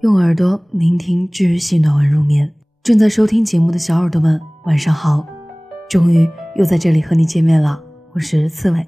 用耳朵聆听治愈系暖文入眠，正在收听节目的小耳朵们，晚上好！终于又在这里和你见面了，我是刺猬，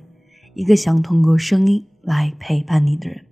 一个想通过声音来陪伴你的人。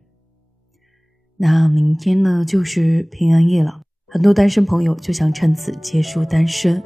那明天呢，就是平安夜了，很多单身朋友就想趁此结束单身。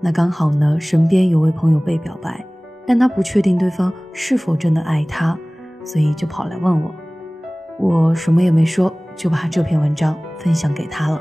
那刚好呢，身边有位朋友被表白，但他不确定对方是否真的爱他，所以就跑来问我。我什么也没说，就把这篇文章分享给他了。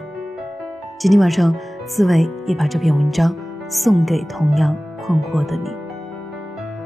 今天晚上，刺猬也把这篇文章送给同样困惑的你，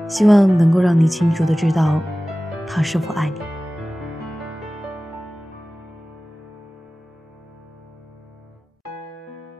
希望能够让你清楚的知道他是否爱你。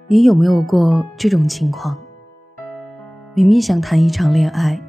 你有没有过这种情况？明明想谈一场恋爱，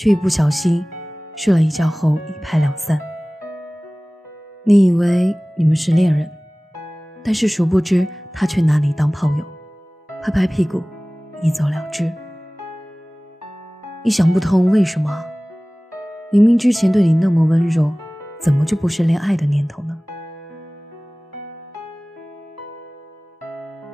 却一不小心睡了一觉后一拍两散。你以为你们是恋人，但是殊不知他却拿你当炮友，拍拍屁股，一走了之。你想不通为什么，明明之前对你那么温柔，怎么就不是恋爱的念头呢？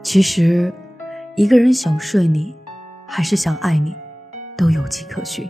其实，一个人想睡你。还是想爱你，都有迹可循。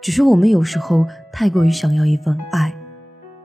只是我们有时候太过于想要一份爱，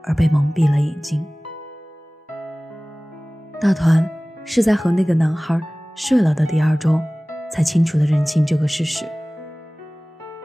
而被蒙蔽了眼睛。大团是在和那个男孩睡了的第二周，才清楚的认清这个事实。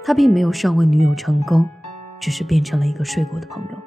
他并没有上位女友成功，只是变成了一个睡过的朋友。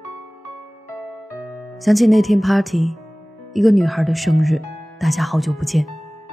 想起那天 party，一个女孩的生日，大家好久不见，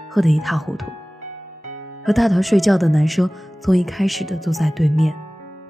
喝得一塌糊涂。和大团睡觉的男生，从一开始的坐在对面，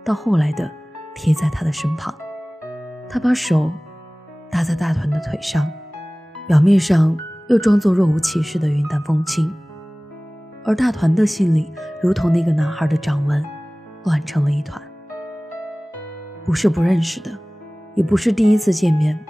到后来的贴在他的身旁。他把手搭在大团的腿上，表面上又装作若无其事的云淡风轻。而大团的心里，如同那个男孩的掌纹，乱成了一团。不是不认识的，也不是第一次见面。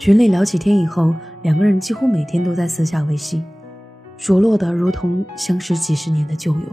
群里聊几天以后，两个人几乎每天都在私下微信。熟络的如同相识几十年的旧友。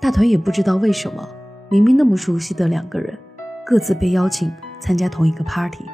大团也不知道为什么，明明那么熟悉的两个人，各自被邀请参加同一个 party，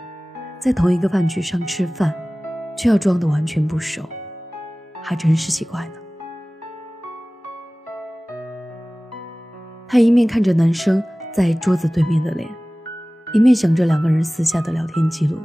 在同一个饭局上吃饭，却要装的完全不熟，还真是奇怪呢。他一面看着男生在桌子对面的脸，一面想着两个人私下的聊天记录。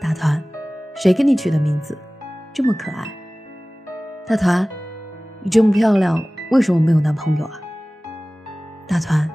大团，谁给你取的名字？这么可爱，大团，你这么漂亮，为什么没有男朋友啊？大团，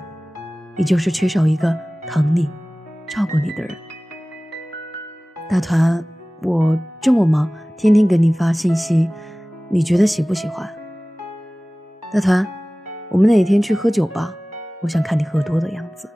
你就是缺少一个疼你、照顾你的人。大团，我这么忙，天天给你发信息，你觉得喜不喜欢？大团，我们哪天去喝酒吧？我想看你喝多的样子。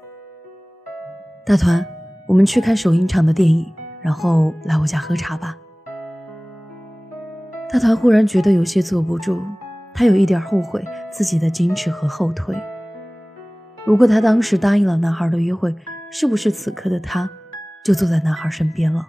大团，我们去看首映场的电影，然后来我家喝茶吧。大团忽然觉得有些坐不住，他有一点后悔自己的矜持和后退。如果他当时答应了男孩的约会，是不是此刻的他就坐在男孩身边了？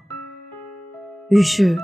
于是，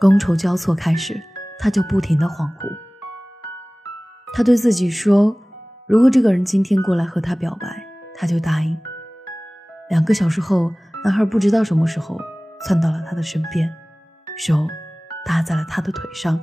觥筹交错开始，他就不停的恍惚。他对自己说：“如果这个人今天过来和他表白，他就答应。”两个小时后，男孩不知道什么时候窜到了他的身边，手。搭在了他的腿上。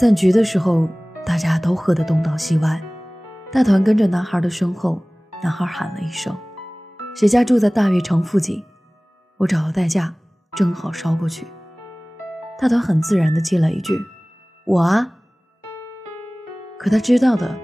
散局的时候，大家都喝得东倒西歪。大团跟着男孩的身后，男孩喊了一声：“谁家住在大悦城附近？我找个代驾，正好捎过去。”大团很自然的接了一句：“我啊。”可他知道的，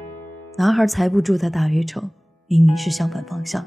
男孩才不住在大悦城，明明是相反方向。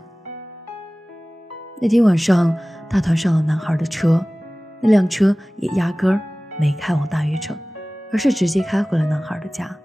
那天晚上，大团上了男孩的车，那辆车也压根儿没开往大悦城，而是直接开回了男孩的家。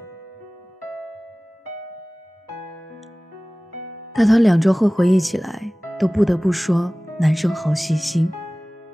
大团两周后回忆起来，都不得不说男生好细心。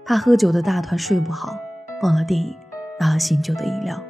怕喝酒的大团睡不好，忘了电影，拿了醒酒的饮料，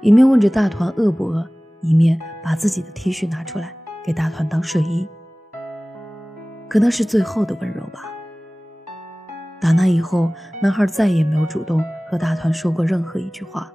一面问着大团饿不饿，一面把自己的 T 恤拿出来给大团当睡衣。可那是最后的温柔吧。打那以后，男孩再也没有主动和大团说过任何一句话。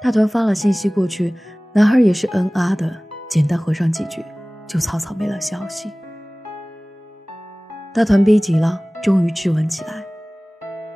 大团发了信息过去，男孩也是嗯啊的，简单回上几句，就草草没了消息。大团逼急了，终于质问起来：“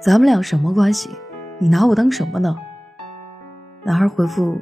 咱们俩什么关系？你拿我当什么呢？”男孩回复：“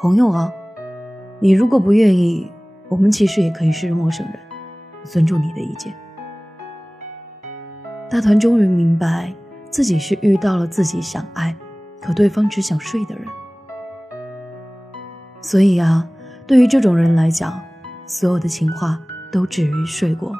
朋友啊，你如果不愿意，我们其实也可以是陌生人，尊重你的意见。”大团终于明白，自己是遇到了自己想爱，可对方只想睡的人。所以啊，对于这种人来讲，所有的情话都止于睡过。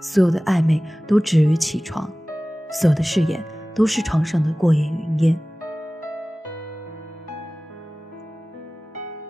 所有的暧昧都止于起床，所有的誓言都是床上的过眼云烟。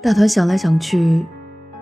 大团想来想去，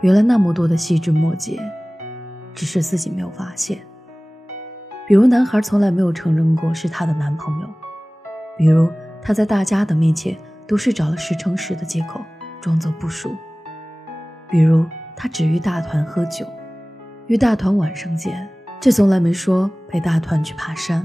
原来那么多的细枝末节，只是自己没有发现。比如，男孩从来没有承认过是他的男朋友；比如，他在大家的面前都是找了十乘十的借口，装作不熟；比如，他只约大团喝酒，约大团晚上见。却从来没说陪大团去爬山。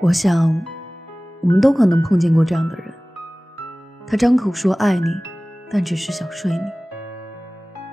我想，我们都可能碰见过这样的人。他张口说爱你，但只是想睡你。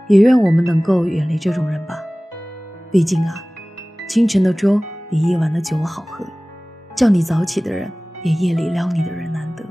也愿我们能够远离这种人吧。毕竟啊，清晨的粥比夜晚的酒好喝，叫你早起的人，也夜里撩你的人难得。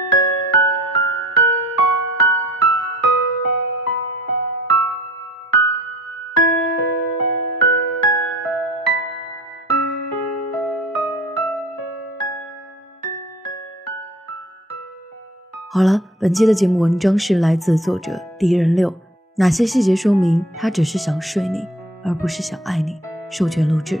好了，本期的节目文章是来自作者敌人六，哪些细节说明他只是想睡你，而不是想爱你？授权录制，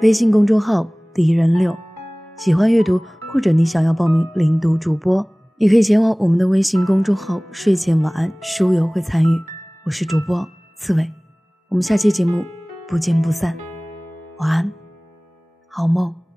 微信公众号敌人六，喜欢阅读或者你想要报名领读主播，也可以前往我们的微信公众号睡前晚安书友会参与。我是主播刺猬，我们下期节目不见不散，晚安，好梦。